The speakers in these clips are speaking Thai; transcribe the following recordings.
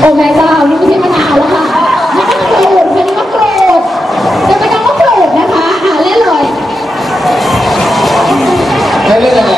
โอ้แม่เจ้านี่ไม่ใช่มะนาวแล้วค่ะนี่ก็โกรธอันนี้ก็โกรธจะไปกันก็โกรธนะคะอ่าเล่นเลยให้เล่นยังไร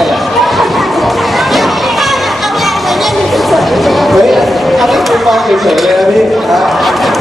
เฮ้ยเอาที่คุณมองเฉยๆเลยนะพี่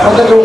มันจะดู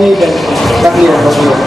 วกพี่เป็นนักเรียนโรงเรียน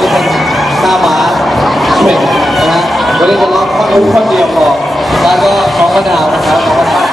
นี่เป็นหน้าม้าเด็กนะฮะวันนี้จะร้องท่อนู้นท่อเดียวพอแล้วก็น้องมะนาวนะครับน้องมะนาว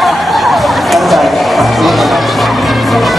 ตั้งใจนี่นะครับ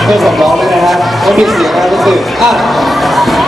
เพื่อนผมร้องด้วยนะฮะไม่มีเสียงนะรู้สึกอะ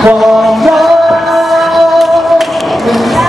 ความรัก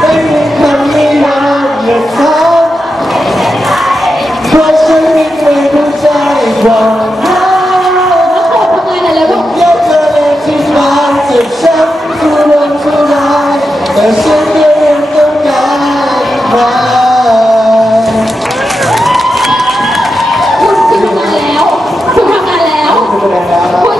ไม่มีคำไม่ยาวเหยียดเท้าเพราะฉันไม่เคยเข้ใจควา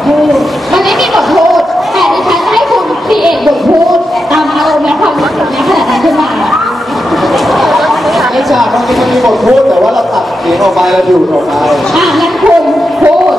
ทพูด มันไม่มีบทพูด แต่ดิฉันจะให้คุณครีเอทบทพูด ตามอารมณ์และความรู้สึกในขณะนั้นขึ้นมาในฉากมันจะมีบทพูดแต่ว่าเราตัดเสียงออกไปเราดูดออกไปอะงั้นคุณพูด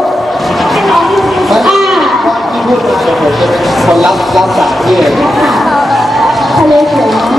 มันอ่าว่าที่พูดมาเดี๋ยวผมจะเป็นคนรับรับสารที่เอง ทะเลสวยเนาะ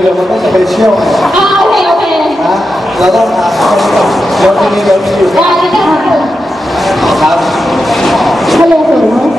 เดี๋ยวเดี๋ยวมันก็จะไปเชี่ยวนะอ่าโอเคโอเคเราต้องหาคนก่อนเดี๋ยวทีนี้เดี๋ยวนี้อยู่ได้แล้วกันค่ะครับทะเลสวยเนาะ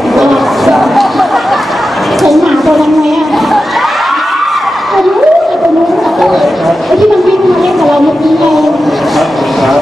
เห็นหมาตัวนั้นไหมอะตัวนู้นตัวนู้นตรงไหนครับไอ้ที่มันวิ่งมาเล่นกับเราเมื่อกี้ไงครับครับ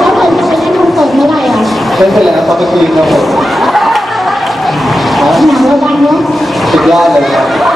แล้วมันจะไปเล่นคอนเสิร์ตเมื่อไหร่อะเล่นไปแล้วตอนกลางคืนครับผม หนังเราดังเนาะ สุดยอดเลยครับ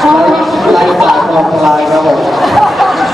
เพราะลายสายมองลายครับผม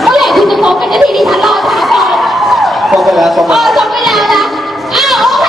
เมื่อไหร่คุณจะพบกันนาทีดิฉันรอช้าก่อนฟ้องไปแล้วฟ้องไปอ๋อแล้วจบไปแล้วนะ อ้าวโอเค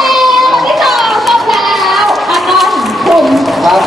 ที่สองจบแล้วอาจารย์คุณ ครับ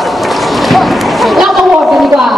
เรามาโหวตกันดีกว่า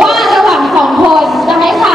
ว่าระหว่างสองคนจะให้ใคร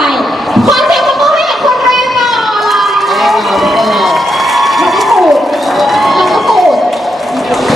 ขอเสียงปรบมือให้กับคนแรกหน่อยมันก็ปูดมันก็ปูด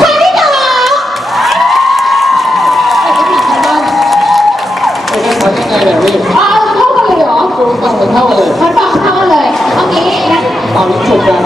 คนที่สองเอกสารกันบ้าง เอกสารยังไงเนี่ยพี่ อ๋อเท่ากันเลยเหรอต้องเป็นเท่ากันเลยมันฟังเท่ากันเลยเอางี้นะเอาลิ้นฉุกกัน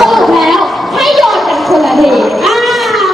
สรุปแล้วให้โยนกันคนละทีอ่า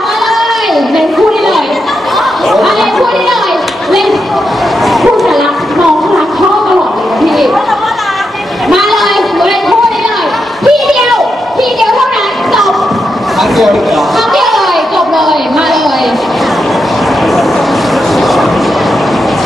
มาเลยเล่นคู่นี้เลยมาเล่นคู่นี้เลยเล่นคู่แต่รักน้องรักชอบตลอดเลยนะพี่ มาเลยเล่นคู่นี้เลยทีเดียวทีเดียวเท่านั้นจบ ครั้งเดียวเหรอ ครั้งเดียวเลยจบเลยมาเลย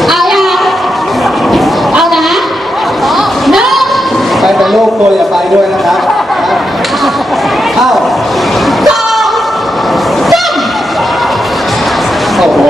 เอายังเอานะหนึ่ง ใครเป็นโรคตัวอย่าไปด้วยนะครับอ้าว สองสาม โอ้โห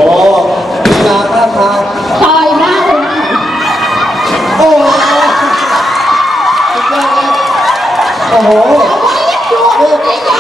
ลีลาท่าทาง ต่อยหน้าคุณ โอ้โหสุดยอดเลย โอ้โหเอาไว้เรียกดูนี่จ้ะ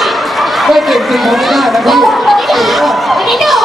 ไม่เก่งจริงทำไม่ได้นะดูพี่อันนี้นะอันนี้หนึ่ง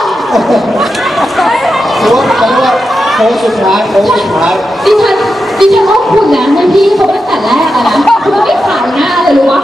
ถือว่าเขาเรียกว่าโค้งสุดท้ายโค้งสุดท้ายดิฉันดิฉันว่าคุณนะในพี่เขาตั้งแต่แรกอะนะคุณไม่ขายหน้าเลยรู้ปะ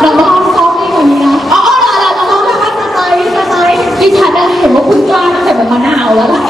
เราต้องอ้อมซ้อมนี่กว่านี้นะอ๋อเราเราเราต้องทำสไตล์สไตล์ดิฉันเห็นว่าคุณกล้าตั้งแต่เป็นมะนาวแล้วล่ะ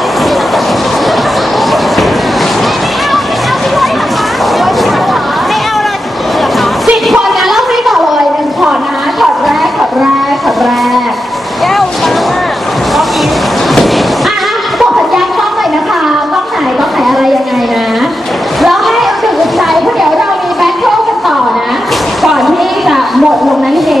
หมดลงนะพี่เจ๊